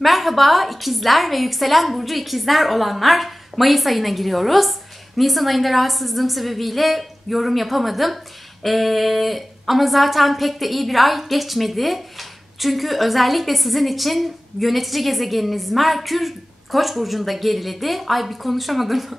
Merhaba ikizler ve yükselen burcu ikizler olanlar. Mayıs ayına giriyoruz. Nisan ayında rahatsızlığım sebebiyle yorum yapamadım. Ee, ama zaten pek de iyi bir ay geçmedi. Çünkü özellikle sizin için yönetici gezegeniniz Merkür Koç burcunda geriledi. Ay bir konuşamadım.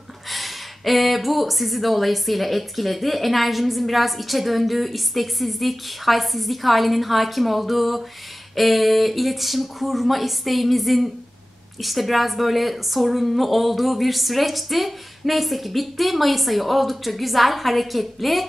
E, bu sizi dolayısıyla etkiledi. Enerjimizin biraz içe döndüğü, isteksizlik, halsizlik halinin hakim olduğu, e, iletişim kurma isteğimizin işte biraz böyle sorunlu olduğu bir süreçti. Neyse ki bitti. Mayıs ayı oldukça güzel, hareketli,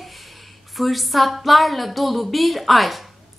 fırsatlarla dolu bir ay.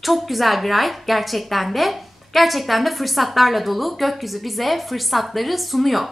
Çok güzel bir ay gerçekten de. Gerçekten de fırsatlarla dolu. Gökyüzü bize fırsatları sunuyor.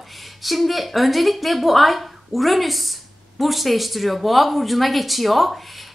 Şimdi öncelikle bu ay Uranüs burç değiştiriyor. Boğa burcuna geçiyor.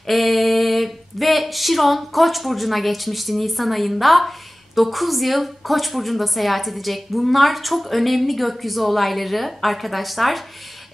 Ee, ve Şiron Koç burcuna geçmişti Nisan ayında. 9 yıl Koç burcunda seyahat edecek. Bunlar çok önemli gökyüzü olayları arkadaşlar.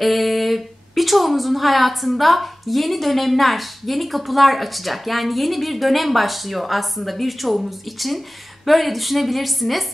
Ee, birçoğumuzun hayatında yeni dönemler, yeni kapılar açacak. Yani yeni bir dönem başlıyor aslında birçoğumuz için. Böyle düşünebilirsiniz.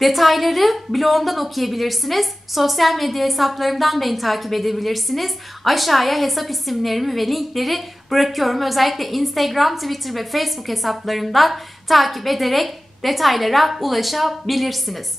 Detayları blogumdan okuyabilirsiniz. Sosyal medya hesaplarımdan beni takip edebilirsiniz. Aşağıya hesap isimlerimi ve linkleri bırakıyorum. Özellikle Instagram, Twitter ve Facebook hesaplarımdan takip ederek detaylara ulaşabilirsiniz.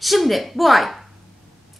Şimdi bu ay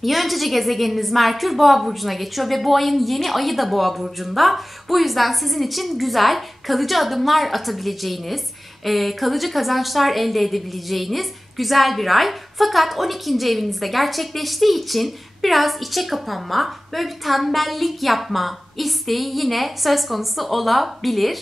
Yönetici gezegeniniz Merkür Boğa burcuna geçiyor ve bu ayın yeni ayı da Boğa burcunda. Bu yüzden sizin için güzel, kalıcı adımlar atabileceğiniz, e, kalıcı kazançlar elde edebileceğiniz güzel bir ay. Fakat 12. evinizde gerçekleştiği için biraz içe kapanma, böyle bir tembellik yapma isteği yine söz konusu olabilir.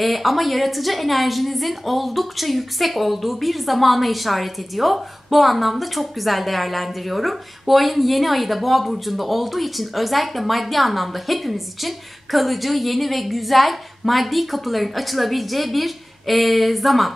Ee, ama yaratıcı enerjinizin oldukça yüksek olduğu bir zamana işaret ediyor. Bu anlamda çok güzel değerlendiriyorum. Bu ayın yeni ayı da Boğa burcunda olduğu için özellikle maddi anlamda hepimiz için kalıcı, yeni ve güzel maddi kapıların açılabileceği bir e, zaman.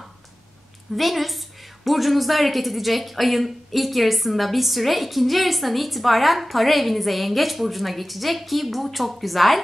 Venüs burcunuzda hareket edecek ayın ilk yarısında bir süre, ikinci yarısından itibaren para evinize yengeç burcuna geçecek ki bu çok güzel.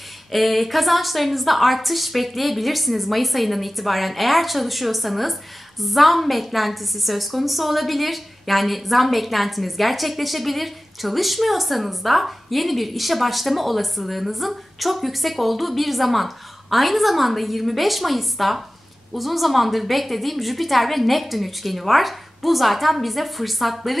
Ee, kazançlarınızda artış bekleyebilirsiniz Mayıs ayından itibaren. Eğer çalışıyorsanız zam beklentisi söz konusu olabilir. Yani zam beklentiniz gerçekleşebilir. Çalışmıyorsanız da yeni bir işe başlama olasılığınızın çok yüksek olduğu bir zaman. Aynı zamanda 25 Mayıs'ta uzun zamandır beklediğim Jüpiter ve Neptün üçgeni var. Bu zaten bize fırsatları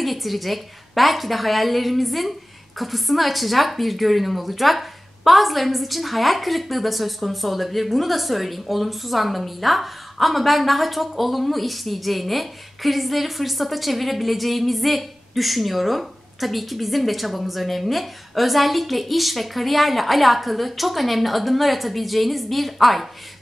getirecek. Belki de hayallerimizin kapısını açacak bir görünüm olacak. Bazılarımız için hayal kırıklığı da söz konusu olabilir. Bunu da söyleyeyim olumsuz anlamıyla. Ama ben daha çok olumlu işleyeceğini, krizleri fırsata çevirebileceğimizi düşünüyorum. Tabii ki bizim de çabamız önemli. Özellikle iş ve kariyerle alakalı çok önemli adımlar atabileceğiniz bir ay.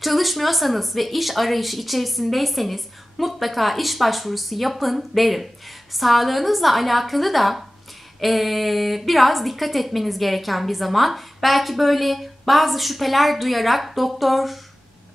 Çalışmıyorsanız ve iş arayışı içerisindeyseniz mutlaka iş başvurusu yapın derim. Sağlığınızla alakalı da e, biraz dikkat etmeniz gereken bir zaman. Belki böyle bazı şüpheler duyarak doktor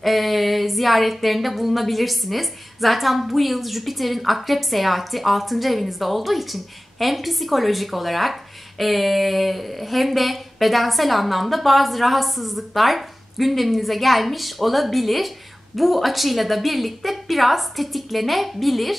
e, ziyaretlerinde bulunabilirsiniz. Zaten bu yıl Jüpiter'in akrep seyahati 6. evinizde olduğu için hem psikolojik olarak e, hem de bedensel anlamda bazı rahatsızlıklar gündeminize gelmiş olabilir. Bu açıyla da birlikte biraz tetiklenebilir.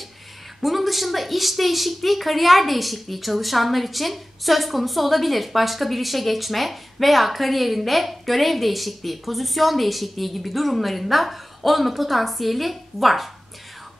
Bunun dışında iş değişikliği, kariyer değişikliği çalışanlar için söz konusu olabilir. Başka bir işe geçme veya kariyerinde görev değişikliği, pozisyon değişikliği gibi durumlarında olma potansiyeli var.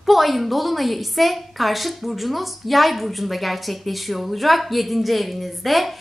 Bu ayın dolunayı ise karşıt burcunuz yay burcunda gerçekleşiyor olacak 7. evinizde.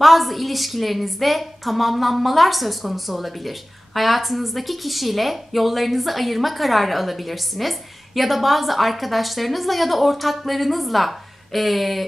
Bazı ilişkilerinizde tamamlanmalar söz konusu olabilir. Hayatınızdaki kişiyle yollarınızı ayırma kararı alabilirsiniz ya da bazı arkadaşlarınızla ya da ortaklarınızla e,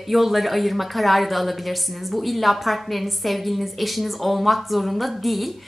yolları ayırma kararı da alabilirsiniz. Bu illa partneriniz, sevgiliniz, eşiniz olmak zorunda değil.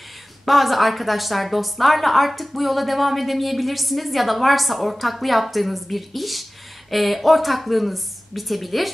Bazı arkadaşlar, dostlarla artık bu yola devam edemeyebilirsiniz ya da varsa ortaklı yaptığınız bir iş, e, ortaklığınız bitebilir.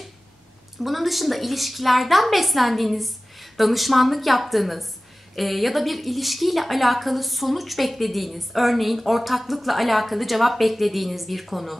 Bunun dışında ilişkilerden beslendiğiniz, danışmanlık yaptığınız, e, ya da bir ilişkiyle alakalı sonuç beklediğiniz, örneğin ortaklıkla alakalı cevap beklediğiniz bir konu,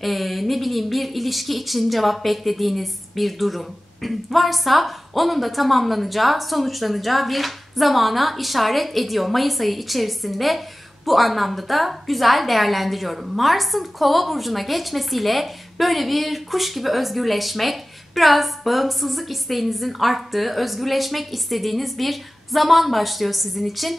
e, ne bileyim bir ilişki için cevap beklediğiniz bir durum varsa onun da tamamlanacağı, sonuçlanacağı bir zamana işaret ediyor. Mayıs ayı içerisinde bu anlamda da güzel değerlendiriyorum. Mars'ın Kova burcuna geçmesiyle böyle bir kuş gibi özgürleşmek, biraz bağımsızlık isteğinizin arttığı, özgürleşmek istediğiniz bir zaman başlıyor sizin için.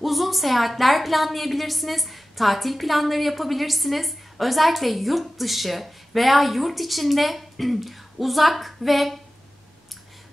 Uzun seyahatler planlayabilirsiniz, tatil planları yapabilirsiniz. Özellikle yurt dışı veya yurt içinde uzak ve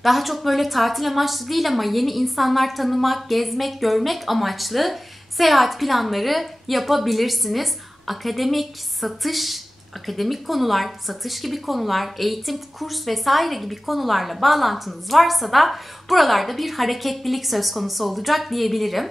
daha çok böyle tatil amaçlı değil ama yeni insanlar tanımak, gezmek, görmek amaçlı seyahat planları yapabilirsiniz. Akademik, satış, akademik konular, satış gibi konular, eğitim, kurs vesaire gibi konularla bağlantınız varsa da buralarda bir hareketlilik söz konusu olacak diyebilirim.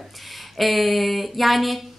Ee, yani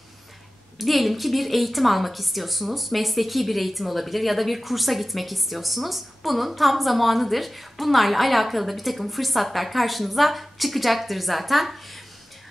diyelim ki bir eğitim almak istiyorsunuz. Mesleki bir eğitim olabilir ya da bir kursa gitmek istiyorsunuz. Bunun tam zamanıdır. Bunlarla alakalı da bir takım fırsatlar karşınıza çıkacaktır zaten.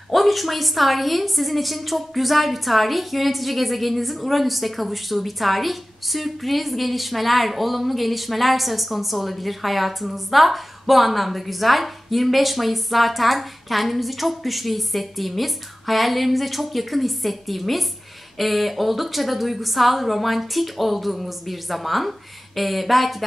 13 Mayıs tarihi sizin için çok güzel bir tarih. Yönetici gezegeninizin Uranüs'te kavuştuğu bir tarih. Sürpriz gelişmeler, olumlu gelişmeler söz konusu olabilir hayatınızda. Bu anlamda güzel. 25 Mayıs zaten kendimizi çok güçlü hissettiğimiz, hayallerimize çok yakın hissettiğimiz, e, oldukça da duygusal, romantik olduğumuz bir zaman. E, belki de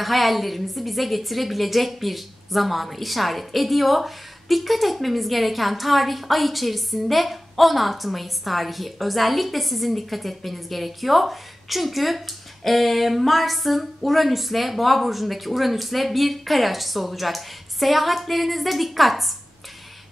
hayallerimizi bize getirebilecek bir zamanı işaret ediyor. Dikkat etmemiz gereken tarih ay içerisinde 16 Mayıs tarihi. Özellikle sizin dikkat etmeniz gerekiyor. Çünkü e, Mars'ın Uranüs'le, Boğa burcundaki Uranüs'le bir kare açısı olacak. Seyahatlerinizde dikkat.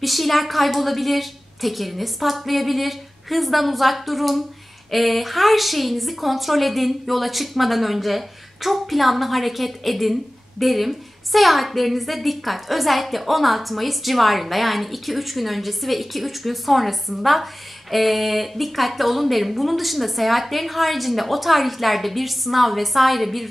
Bir şeyler kaybolabilir, tekeriniz patlayabilir, hızdan uzak durun. E, her şeyinizi kontrol edin yola çıkmadan önce. Çok planlı hareket edin derim. Seyahatlerinizde dikkat. Özellikle 16 Mayıs civarında yani 2-3 gün öncesi ve 2-3 gün sonrasında e, dikkatli olun derim. Bunun dışında seyahatlerin haricinde o tarihlerde bir sınav vesaire bir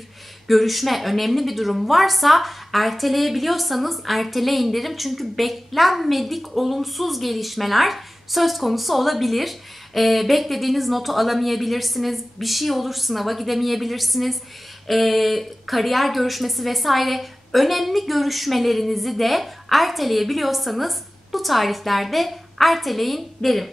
görüşme önemli bir durum varsa erteleyebiliyorsanız erteleyin derim. Çünkü beklenmedik olumsuz gelişmeler söz konusu olabilir. E, beklediğiniz notu alamayabilirsiniz. Bir şey olur sınava gidemeyebilirsiniz. E, kariyer görüşmesi vesaire önemli görüşmelerinizi de erteleyebiliyorsanız bu tarihlerde erteleyin derim.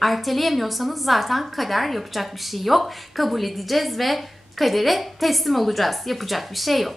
Erteleyemiyorsanız zaten kader yapacak bir şey yok. Kabul edeceğiz ve kadere teslim olacağız. Yapacak bir şey yok.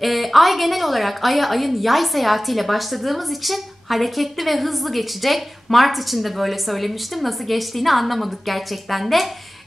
E, ay genel olarak aya ayın yay seyahatiyle başladığımız için hareketli ve hızlı geçecek. Mart için de böyle söylemiştim. Nasıl geçtiğini anlamadık gerçekten de.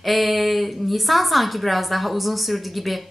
E, Nisan sanki biraz daha uzun sürdü gibi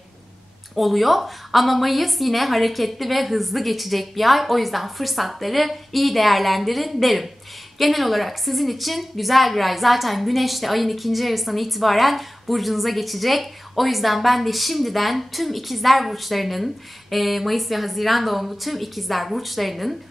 oluyor. Ama Mayıs yine hareketli ve hızlı geçecek bir ay. O yüzden fırsatları iyi değerlendirin derim. Genel olarak sizin için güzel bir ay. Zaten Güneş de ayın ikinci yarısından itibaren burcunuza geçecek. O yüzden ben de şimdiden tüm ikizler burçlarının, e, Mayıs ve Haziran doğumlu tüm ikizler burçlarının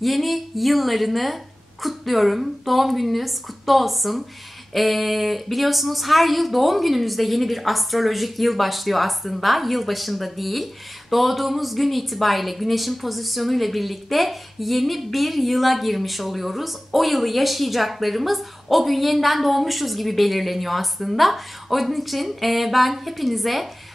yeni yıllarını kutluyorum. Doğum gününüz kutlu olsun. Ee, biliyorsunuz her yıl doğum günümüzde yeni bir astrolojik yıl başlıyor aslında. Yıl başında değil. Doğduğumuz gün itibariyle güneşin pozisyonuyla birlikte yeni bir yıla girmiş oluyoruz. O yılı yaşayacaklarımız o gün yeniden doğmuşuz gibi belirleniyor aslında. Onun için e, ben hepinize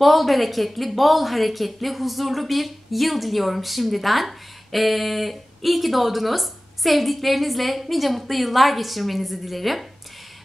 bol bereketli, bol hareketli, huzurlu bir yıl diliyorum şimdiden. Ee, iyi ki doğdunuz. Sevdiklerinizle nice mutlu yıllar geçirmenizi dilerim.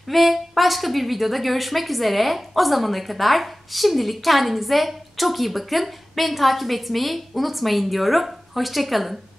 Ve başka bir videoda görüşmek üzere. O zamana kadar şimdilik kendinize çok iyi bakın. Beni takip etmeyi unutmayın diyorum. Hoşçakalın.